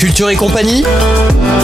Culture et compagnie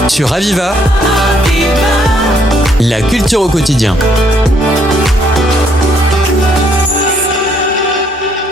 sur Aviva. La culture au quotidien.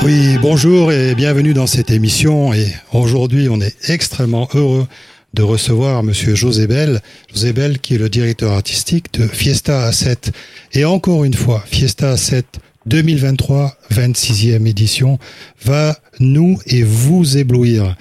Oui, bonjour et bienvenue dans cette émission. Et aujourd'hui, on est extrêmement heureux de recevoir Monsieur José Bell. José Bell qui est le directeur artistique de Fiesta A7. Et encore une fois, Fiesta A7 2023, 26e édition, va nous et vous éblouir.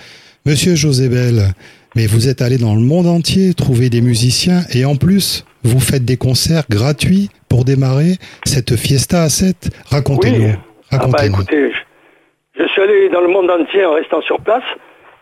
Monsieur José Bell, mais vous êtes allé dans le monde entier trouver des musiciens et en plus, vous faites des concerts gratuits pour démarrer cette Fiesta A7. Racontez-nous. Ah bah, écoutez, je, je suis allé dans le monde entier en restant sur place,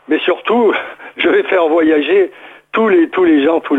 mais surtout, je vais faire voyager tous les, tous les gens, tout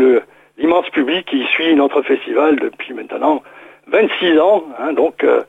l'immense public qui suit notre festival depuis maintenant 26 ans. hein, donc, euh,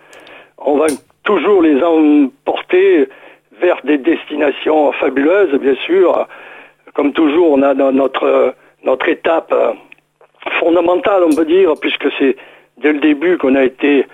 on va toujours les emporter des destinations fabuleuses, bien sûr. Comme toujours, on a notre, notre étape euh, fondamentale, on peut dire, puisque c'est dès le début qu'on a été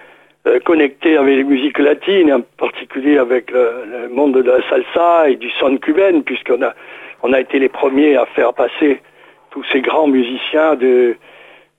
euh, connecté avec les musiques latines, en particulier avec le, monde de la salsa et du son cubaine, puisqu'on a, on a été les premiers à faire passer tous ces grands musiciens de,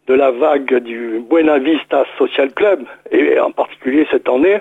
de la vague du Buena Vista Social Club, et en particulier cette année,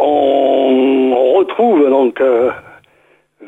on, retrouve donc euh,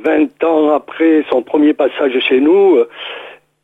20 ans après son premier passage chez nous,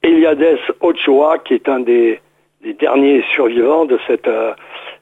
Eliades Ochoa, qui est un des, des derniers survivants de cette euh,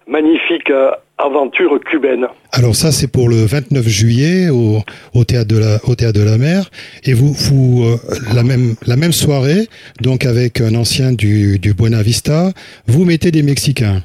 magnifique euh, aventure cubaine. Alors ça, c'est pour le 29 juillet au, au théâtre de la au théâtre de la Mer. Et vous, vous euh, la même la même soirée, donc avec un ancien du, du Buena Vista, vous mettez des Mexicains.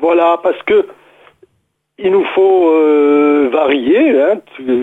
Voilà, parce que il nous faut euh, varier, hein,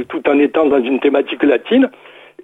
tout- en étant dans une thématique latine.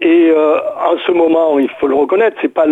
Et euh, en ce moment, il faut le reconnaître, c'est pas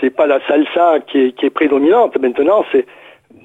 c'est pas la salsa qui est, prédominante. Maintenant, c'est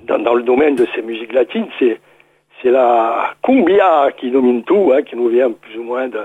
dans, le domaine de ces musiques latines, c'est c'est la cumbia qui domine tout, hein, qui nous vient plus ou moins de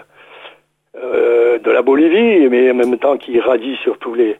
euh, de la Bolivie, mais en même temps qui irradie sur tous les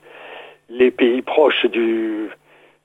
les pays proches du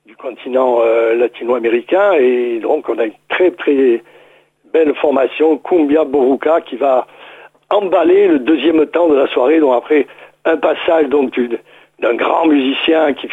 du continent latino-américain et donc on a une très très belle formation Cumbia Boruca qui va emballer le deuxième temps de la soirée donc après un passage donc d'un grand musicien qui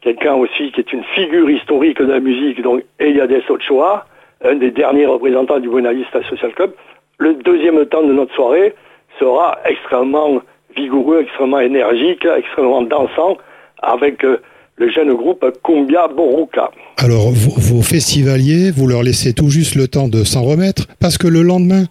quelqu'un aussi qui est une figure historique de la musique donc Eliades Ochoa un des derniers représentants du Buena Vista Social Club. Le deuxième temps de notre soirée sera extrêmement vigoureux extrêmement énergique extrêmement dansant avec euh, le jeune groupe Cumbia Boruca Alors vos, vos festivaliers, vous leur laissez tout juste le temps de s'en remettre parce que le lendemain,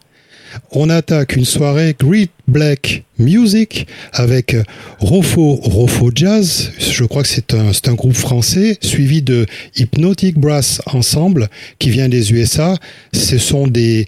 on attaque une soirée Great Black Music avec Rofo Rofo Jazz. Je crois que c'est un, un groupe français suivi de Hypnotic Brass Ensemble qui vient des USA. Ce sont des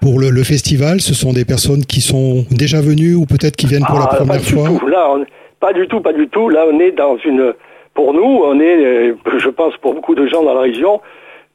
pour le, le festival, ce sont des personnes qui sont déjà venues ou peut-être qui viennent pour la Ah, première pas du fois. tout. Là, on- pas du tout, pas du tout. Là, on est dans une. Pour nous, on est, euh, je pense, pour beaucoup de gens dans la région,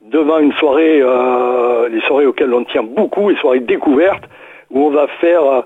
devant une soirée, euh, les soirées auxquelles on tient beaucoup, les soirées découvertes, où on va faire, euh,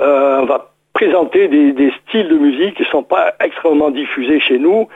euh, on va présenter des, styles de musique qui ne sont pas extrêmement diffusés chez nous,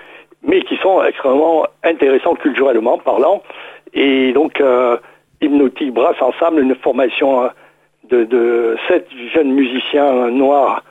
mais qui sont extrêmement intéressants culturellement parlant. Et donc, euh, Hypnotic Brass Ensemble, une formation de sept jeunes musiciens noirs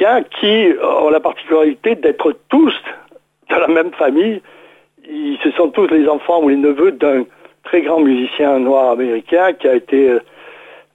américains qui ont la particularité d'être tous de la même famille. Ils, ce sont tous les enfants ou les neveux d'un très grand musicien noir américain qui a été euh,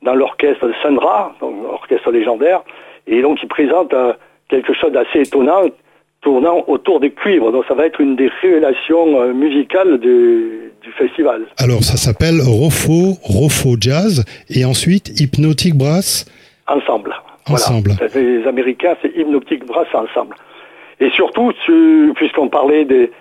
dans l'orchestre de Sandra, donc l'orchestre légendaire, et donc il présente euh, quelque chose d'assez étonnant tournant autour des cuivres. Donc ça va être une des révélations euh, musicales du, du festival. Alors ça s'appelle Rofo Rofo Jazz et ensuite Hypnotic Brass. Ensemble. Ensemble. Voilà. Les Américains, c'est Hypnotic Brass ensemble. Et surtout, puisqu'on parlait des,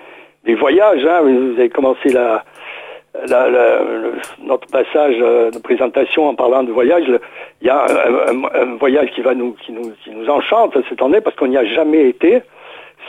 des voyages, hein, vous avez commencé la, la- la- le- notre passage euh, de présentation en parlant de voyage. Il y a un, un- un voyage qui va nous, qui nous, qui nous enchante cette année parce qu'on n'y a jamais été.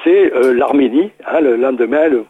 C'est euh, l'Arménie, hein, le lendemain, le,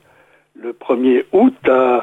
le 1er août, euh,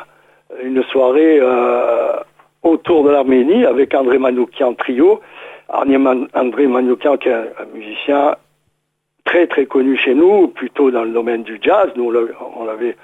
une soirée euh, autour de l'Arménie avec André Manoukian trio. Arnie Man- André Manoukian qui est un, musicien très très connu chez nous, plutôt dans le domaine du jazz. Nous, on l'a- on l'avait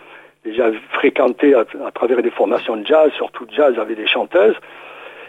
déjà fréquenté à, à travers des formations de jazz, surtout jazz avec des chanteuses.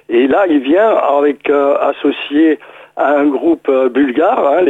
Et là, il vient avec euh, associé un groupe bulgare, hein,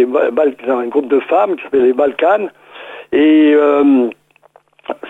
un groupe de femmes qui s'appelle les Balkans. Et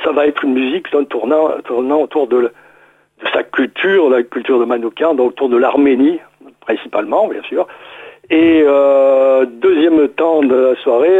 ça va être une musique tournant, tournant autour de, de, sa culture, la culture de Manoukian, donc autour de l'Arménie, principalement, bien sûr. Et deuxième temps de la soirée,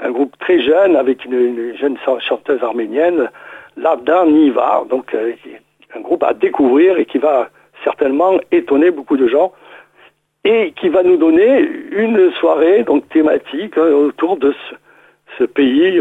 un groupe très jeune avec une, jeune chanteuse arménienne, Labda Niva, donc un groupe à découvrir et qui va certainement étonner beaucoup de gens et qui va nous donner une soirée donc thématique hein, autour de ce, pays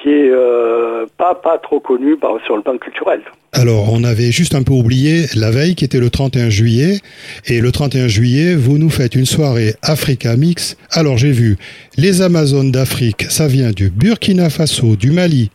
qui est euh, pas pas trop connu par, sur le plan culturel. Alors, on avait juste un peu oublié la veille qui était le 31 juillet. Et le 31 juillet, vous nous faites une soirée Africa Mix. Alors, j'ai vu les Amazones d'Afrique, ça vient du Burkina Faso, du Mali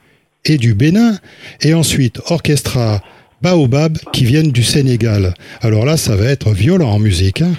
et du Bénin. Et ensuite, Orchestra Baobab qui viennent du Sénégal. Alors là, ça va être violent en musique. Hein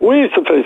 oui, ça fait,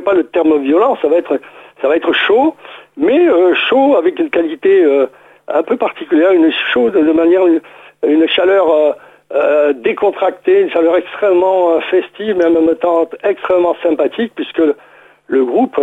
pas le terme violent, ça va être, ça va être chaud, mais euh, chaud avec une qualité euh, un peu particulière, une chaud de, manière, une, chaleur euh, décontractée, une chaleur extrêmement festive, mais en même temps extrêmement sympathique, puisque le, groupe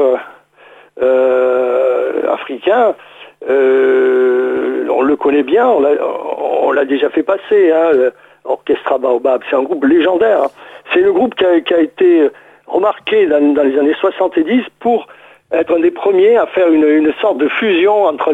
africain, on le connaît bien, on l'a déjà fait passer, hein, Orchestra Baobab, c'est un groupe légendaire. Hein. C'est le groupe qui a, été remarqué dans, les années 70 pour être un des premiers à faire une, sorte de fusion entre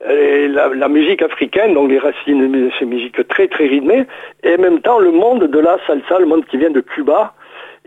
la, musique africaine, donc les racines de ces musiques très très rythmées, et en même temps le monde de la salsa, le monde qui vient de Cuba.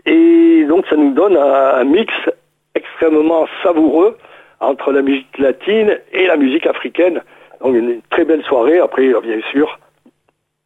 Et donc ça nous donne un, mix extrêmement savoureux entre la musique latine et la musique africaine. Donc une très belle soirée. Après, bien sûr,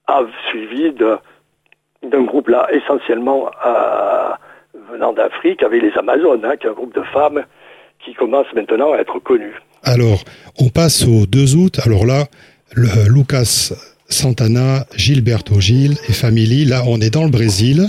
a suivi de d'un groupe là essentiellement euh, venant d'Afrique avec les Amazones, hein, qui est un groupe de femmes qui commence maintenant à être connu. Alors, on passe au 2 août. Alors là, le, Lucas Santana, Gilberto Gil et Family, là on est dans le Brésil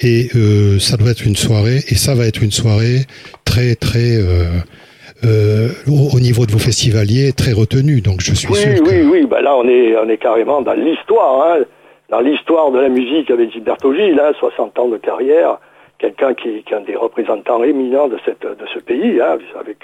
et euh, ça doit être une soirée et ça va être une soirée très très euh, au, niveau de vos festivaliers très retenue. Donc je suis oui, sûr. Oui, oui, bah là on est on est carrément dans l'histoire. Hein dans l'histoire de la musique avec Gilberto Gil, 60 ans de carrière, quelqu'un qui, est un des représentants éminents de, ce pays, hein, avec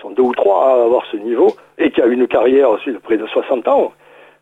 sont deux ou trois à avoir ce niveau, et qui a une carrière aussi de près de 60 ans,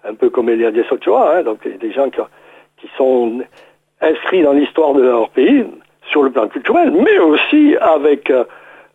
un peu comme Elia Ochoa, hein, donc des gens qui, sont inscrits dans l'histoire de leur pays, sur le plan culturel, mais aussi avec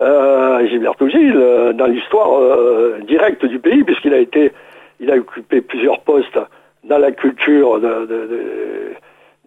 euh, Gilberto Gil euh, dans l'histoire euh, directe du pays, puisqu'il a été, il a occupé plusieurs postes dans la culture de,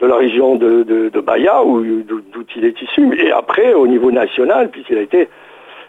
la région de, de, Bahia, d'où il est issu, et après au niveau national, puisqu'il a été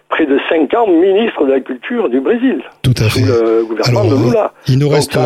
près de cinq ans ministre de la culture du Brésil. Tout à fait. le gouvernement de Lula. Il nous, reste,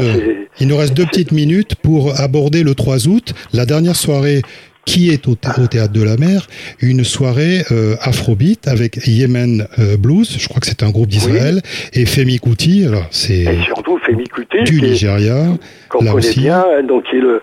il nous reste deux petites minutes pour aborder le 3 août, la dernière soirée qui est au, Théâtre de la Mer, une soirée euh, afrobeat avec Yemen euh, Blues, je crois que c'est un groupe d'Israël, et Femi Kuti, alors c'est surtout Femi Kuti du Nigeria, qu'on connaît bien, hein, donc qui est le,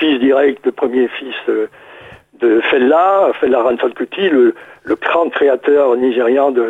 fils direct, le premier fils euh, de Fella, Fella Ransol Kuti, le, grand créateur nigérian du,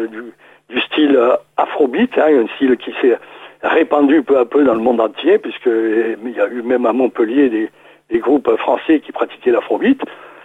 style euh, afrobeat, hein, un style qui s'est répandu peu à peu dans le monde entier, puisque il y a eu même à Montpellier des des groupes français qui pratiquaient l'afrobeat.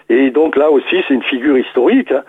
Et donc là aussi, c'est une figure historique hein,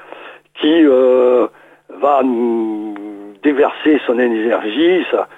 qui euh, va nous déverser son énergie, sa,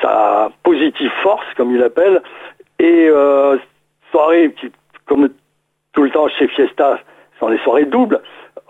sa positive force, comme il l'appelle, et euh, soirées qui, comme tout le temps chez Fiesta, sont des soirées doubles.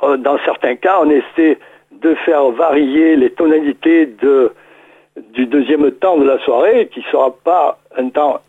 Euh, dans certains cas, on essaie de faire varier les tonalités de, du deuxième temps de la soirée, qui ne sera pas un temps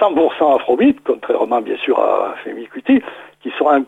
100% afrobeat, contrairement bien sûr à Femi Kuti, qui sera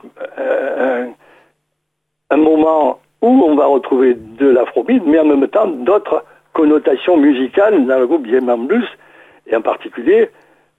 un, moment où on va retrouver de l'afrobeat, mais en même temps d'autres connotations musicales dans le groupe Yemen Blues, et en particulier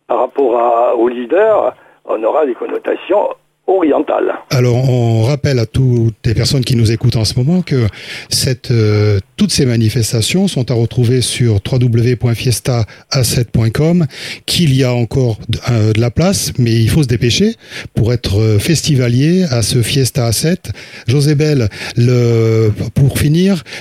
par rapport au leader, on aura des connotations orientale. Alors, on rappelle à toutes les personnes qui nous écoutent en ce moment que cette, euh, toutes ces manifestations sont à retrouver sur www.fiesta7.com, qu'il y a encore euh, de, la place, mais il faut se dépêcher pour être euh, festivalier à ce Fiesta A7. José Bell, le, pour finir,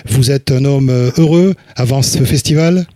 vous êtes un homme heureux avant ce festival?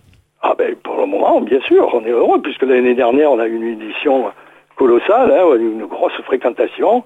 Ah ben, pour le moment, bien sûr, on est heureux, puisque l'année dernière, on a eu une édition colossale, hein, une grosse fréquentation.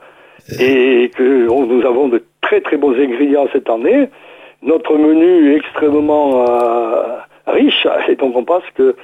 et que on- nous avons de très très beaux ingrédients cette année. Notre menu est extrêmement euh, riche et donc on pense que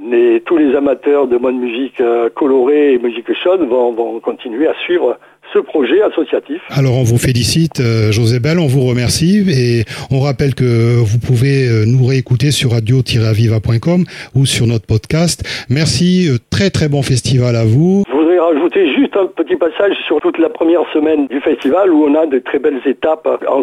les- tous les amateurs de bonne musique euh, colorée et musique chaude vont, vont continuer à suivre ce projet associatif. Alors on vous félicite, euh, José Bell, on vous remercie et on rappelle que vous pouvez euh, nous réécouter sur radio-aviva.com ou sur notre podcast. Merci, euh, très très bon festival à vous. Je voudrais rajouter juste un petit passage sur toute la première semaine du festival où on a de très belles étapes en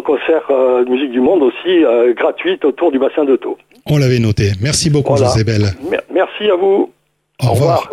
concert de musique du monde aussi gratuites autour du bassin de. On l'avait noté. Merci beaucoup, Voilà. José Bell. Mer- Merci à vous. Au revoir.